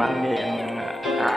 มันนี่อันนึงอะอ่า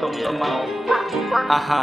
ต้มตะเมาอะฮะ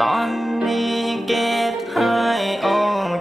ตอนนี้เกตให้โอ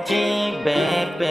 จีเบเบ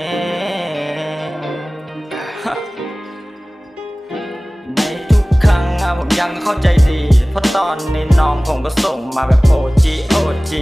ในทุกครั้งผมยังเข้าใจดี เพราะตอนนี้น้องผมก็ส่งมาแบบ OG OG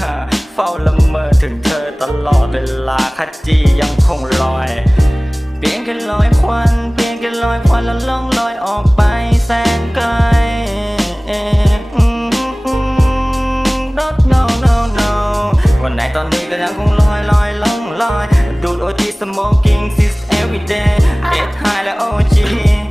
ฮะเฝ้าละเมอถึงเธอตลอดเวลาคัจียังคงลอย พียงแค่ลอยควันเพียงแค่ลอยควันแล้วล่องลอยออกไปแสนไกลอืมอืม Not no no no วันไหนตอนนี้ก็ยังคงลอยลอยล่องลอย ดูด OG smoking sis every day get high และ OG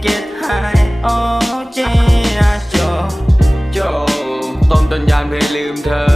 get high OG นะโจโจต้มจนยานเพลลืมเธอ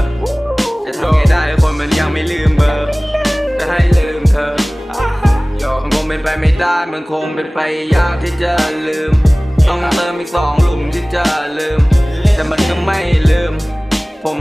ไปไม่ได้มันคงเป็นไปยากที่จะลืม ต้องเติมอีกสองหลุมที่จะลืม แต่มันก็ไม่ลืม ผม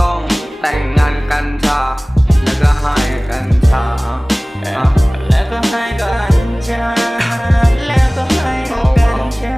ต้องแต่งงานกันชา แล้วก็ให้กันชาอะแล้วก็ให้กันชาแล้วก็ให้กันชา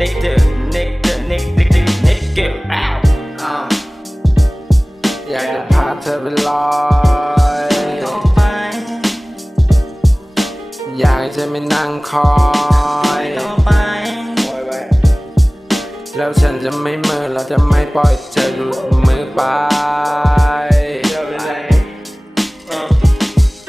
Nick the Nick the อยากให้เธอไม่นั่งคอยต่อไป แล้วฉันจะไม่มือเราจะไม่ปล่อยเธอหลุดมือไป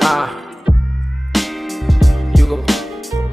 อะอยู่กับ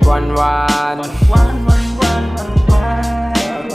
วันวานวันวันวันวันวัน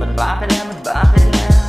มันบ้าไปแล้วมันบ้าไปแล้ว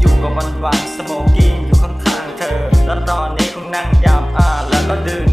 อยู่กับวันวันสโมกิ้งอยู่ข้างๆเธอแล้วตอนนี้คงนั่งยามอ่าแล้วก็ดื่ม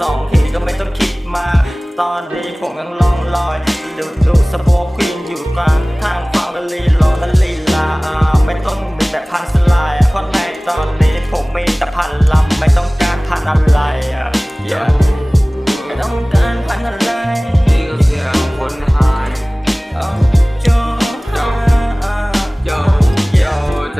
สองทีก็ไม่ต้องคิดมากตอนนี้ผมยังลองลอยดูดูสโปควีนอยู่กลางทางความละลีลอและลีลาอาไม่ต้องมีแต่พันสลายเพราะในตอน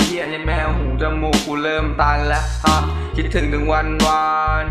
เทียนในแมวหูจมูกกูเริ่มตันแล้วฮะคิดถึงถึงวันวาน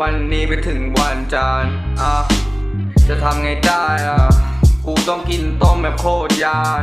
วันนี้ไปถึงวันจันทร์อะจะทำไงได้อะกูต้องกินต้มแบบโคตรยาน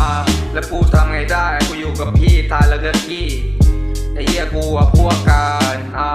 อะแล้วกูทำไงได้กูอยู่กับพี่ทานแล้วก็กี้ไอ้เหี้ยกูอะพวกกันอะ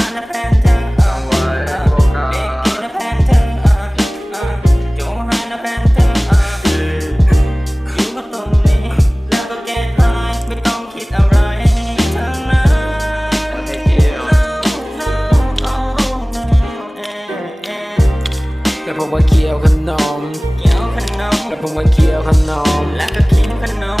ผมก็เคี้ยวขนม เกี่ยวขนมแล้วผมก็เคี้ยวขนม แล้วก็กินขนม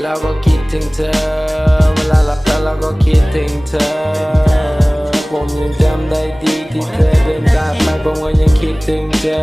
แล้วก็คิดถึงเธอ เวลาหลับตาเราก็คิดถึงเธอ ผมยังจำได้ดีที่เธอเดินจากไปผมก็ยังคิดถึงเธอ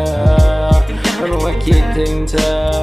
แล้วผมก็คิดถึงเธอ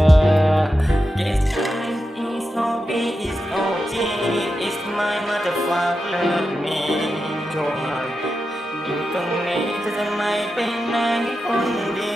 อยู่ตรงนี้เธอจะไม่เป็นนายคนดี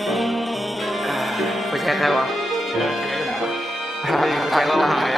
ไม่ใช่ใครวะใครก็หาย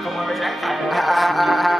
เขามาไปแช็คใครนายไว้ก็ลอยแล้วโย